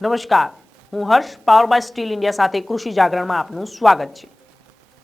નમસ્કાર. હું Harsh Pawar by Steel India સાથે કૃષિ જાગરણમાં આપનું સ્વાગત છે.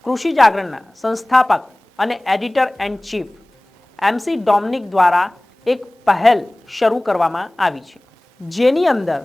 કૃષિ જાગરણના સંસ્થાપક અને editor and chief MC Dominic દ્વારા એક પહેલ શરૂ કરવામાં આવી છે. જેની અંદર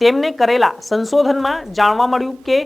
તેમને કરેલા સંશોધનમાં જાણવા મળ્યું કે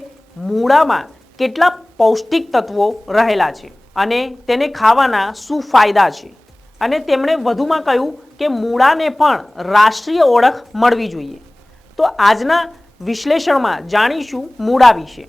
મૂળામાં કેટલા પૌષ્ટિક તત્વો રહેલા છે અને તેને ખાવાના શું ફાયદા છે. અને તેમણે વધુમાં કહ્યું કે મૂળાને પણ રાષ્ટ્રીય ઓળખ મળવી જોઈએ. તો આજના વિશ્લેષણમાં જાણીશું મૂળા વિશે.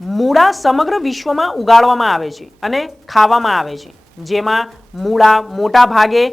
મૂળા સમગ્ર વિશ્વમાં ઉગાડવામાં આવે છે અને ખાવામાં આવે છે. જેમાં મૂળા મોટા ભાગે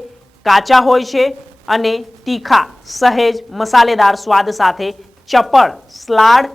કાચા હોય છે અને તીખા, સહેજ, મસાલેદાર સ્વાદ સાથે ચપળ, સ્લાડ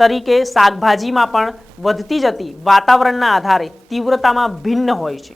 તરીકે શાકભાજીમાં પણ વધતી જતી વાતાવરણના આધારે તીવ્રતામાં ભિન્ન હોય છે.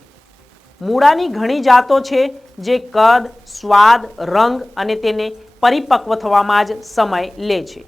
મૂળાની ઘણી જાતો છે જે કદ, સ્વાદ, રંગ અને તેને પરિપક્વ થવામાં જ સમય લે છે.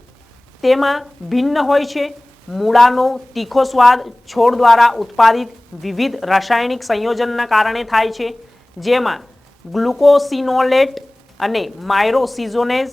તેમાં ભિન્ન હોય છે. મૂળાનો તીખો સ્વાદ છોડ દ્વારા ઉત્પાદિત વિવિધ રાસાયણિક સંયોજનના કારણે થાય છે, જેમાં ગ્લુકોસિનોલેટ અને માયરોસિઝોનેઝ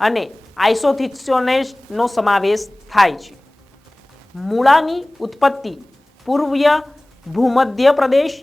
અને આઇસોથિસોનેઝનો સમાવેશ થાય છે. મૂળાની ઉત્પત્તિ પૂર્વીય ભૂમધ્ય પ્રદેશ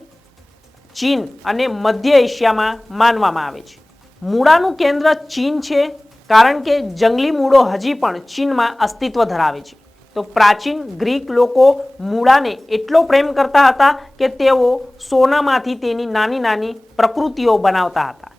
ચીન અને મધ્ય એશિયામાં માનવામાં આવે છે. મૂળાનું કેન્દ્ર ચીન છે, કારણ કે જંગલી મૂળો હજી પણ ચીનમાં અસ્તિત્વ ધરાવે છે. તો પ્રાચીન ગ્રીક લોકો મૂળાને એટલો પ્રેમ કરતા હતા કે તેઓ સોનામાંથી તેની નાની નાની પ્રકૃતિઓ બનાવતા હતા.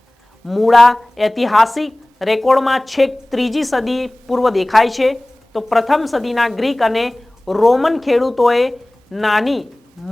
મૂળા ઐતિહાસિક રેકોર્ડમાં છેક ત્રીજી સદી પૂર્વ દેખાય છે. તો પ્રથમ સદીના ગ્રીક અને રોમન ખેડૂતોએ નાની,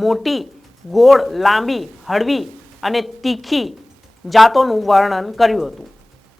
મોટી ગોળ, લાંબી, હળવી અને તીખી જાતોનું વર્ણન કર્યું હતું.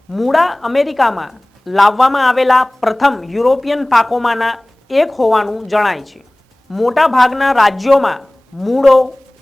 મૂળા અમેરિકામાં લાવવામાં આવેલા પ્રથમ યુરોપિયન પાકોમાંના એક હોવાનું જણાય છે. મોટાભાગના રાજ્યોમાં મૂળો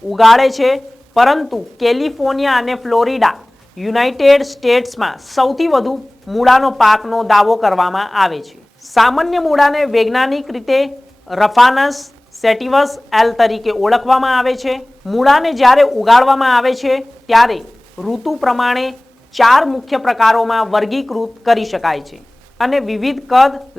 ઉગાડે છે, પરંતુ કેલિફોર્નિયા અને ફ્લોરિડા યુનાઇટેડ સ્ટેટ્સમાં સૌથી વધુ મૂળાનો પાકનો દાવો કરવામાં આવે છે. સામાન્ય મૂળાને વૈજ્ઞાનિક રીતે રફાનસ સેટિવસ એલ તરીકે ઓળખવામાં આવે છે. મૂળાને જ્યારે ઉગાડવામાં આવે છે, ત્યારે ઋતુ પ્રમાણે ચાર મુખ્ય પ્રકારોમાં વર્ગીકૃત કરી શકાય છે. અને વિવિધ કદ,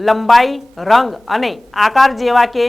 લંબાઈ, રંગ અને આકાર જેવા કે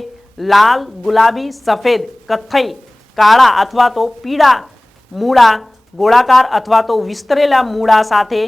લાલ, ગુલાબી, સફેદ, કથ્થઈ, કાળા અથવા તો પીળા મૂળા, ગોળાકાર અથવા તો વિસ્તરેલા મૂળા સાથે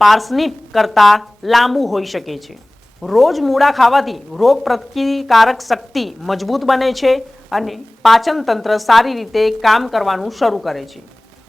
પાર્સનિપ કરતાં લાંબુ હોઈ શકે છે. રોજ મૂળા ખાવાથી રોગ પ્રતિકારક શક્તિ મજબૂત બને છે અને પાચન તંત્ર સારી રીતે કામ કરવાનું શરૂ કરે છે.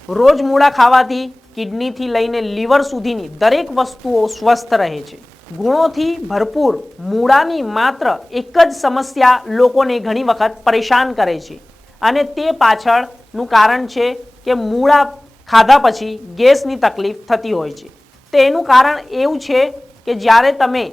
રોજ મૂળા ખાવાથી કિડનીથી લઈને લીવર સુધીની દરેક વસ્તુઓ સ્વસ્થ રહે છે. ગુણોથી ભરપૂર મૂળાની માત્ર એક જ સમસ્યા લોકોને ઘણી વખત પરેશાન કરે છે. અને તે પાછળનું કારણ છે કે મૂળા ખાધા પછી ગેસની તકલીફ થતી હોય છે. તેનું કારણ એવું છે કે જ્યારે તમે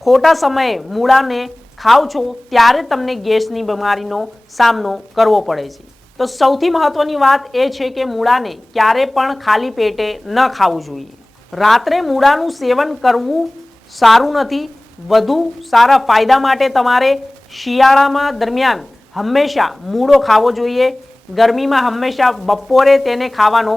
ખોટા સમયે મૂળાને ખાઓ છો, ત્યારે તમને ગેસની બીમારીનો સામનો કરવો પડે છે. તો સૌથી મહત્વની વાત એ છે કે મૂળાને ક્યારે પણ ખાલી પેટે ન ખાવું જોઈએ. રાત્રે મૂળાનું સેવન કરવું સારું નથી, વધુ સારા ફાયદા માટે તમારે શિયાળામાં દરમિયાન હંમેશા મૂળો ખાવો જોઈએ, ગરમીમાં હંમેશા બપોરે તેને ખાવાનો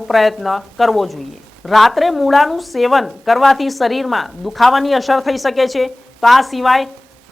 પ્રયત્ન કરવો જોઈએ. રાત્રે મૂળાનું સેવન કરવાથી શરીરમાં દુખાવાની અસર થઈ શકે છે, તો આ સિવાય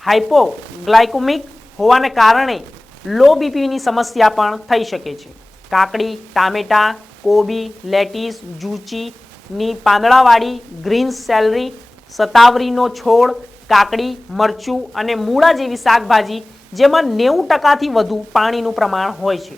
હાઇપોગ્લાયકોમિક હોવાને કારણે લો બીપીની સમસ્યા પણ થઈ શકે છે. કાકડી, ટામેટાં, કોબી, લેટીસ જૂચીની પાંદડાવાળી ગ્રીન સેલરી, સતાવરીનો છોડ, કાકડી, મરચું અને મૂળા જેવી શાકભાજી જેમાં નેવું ટકાથી વધુ પાણીનું પ્રમાણ હોય છે.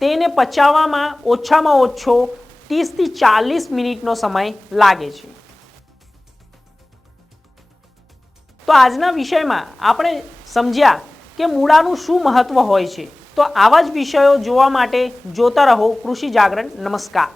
તેને પચાવવામાં ઓછામાં ઓછો ત્રીસથી ચાલીસ મિનિટનો સમય લાગે છે. તો આજના વિષયમાં આપણે સમજ્યા કે મૂળાનું શું મહત્વ હોય છે. તો આવા જ વિષયો જોવા માટે જોતા રહો કૃષિ જાગરણ નમસ્કાર.